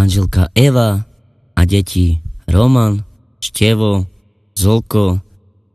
manželka Eva a deti Roman, Števo, Zolko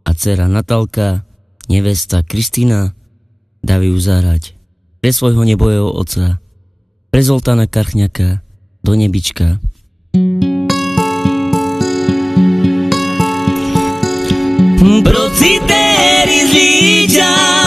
a dcera Natálka, nevesta Kristýna dávajú zahrať pre svojho nebojeho otca, pre Zoltána Karchňaka, do nebička. Prociteri zliča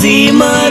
Zimmer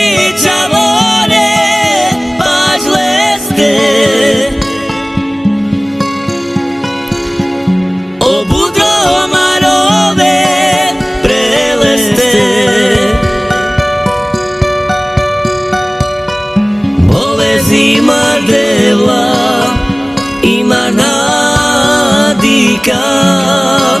ficar.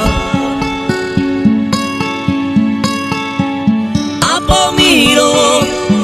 Apomiro,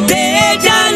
teja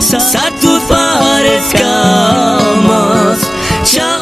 sa satu fares camas, já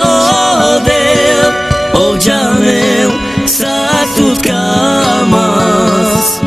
odeu, ou já sa satu camas.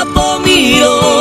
Apomiro,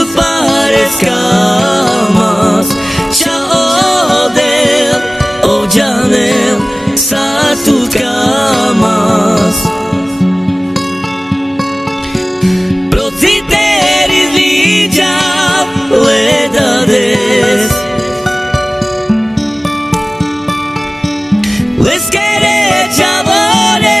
Leskere čavore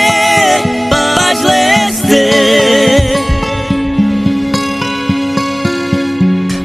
paž leste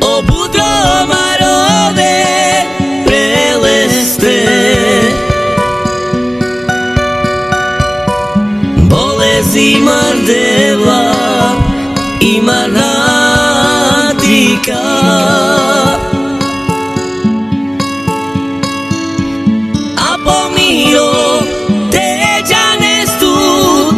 O budro marove preleste Bolezi mardela ima nadika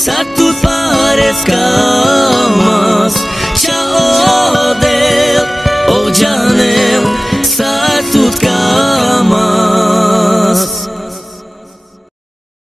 Să tu parezcas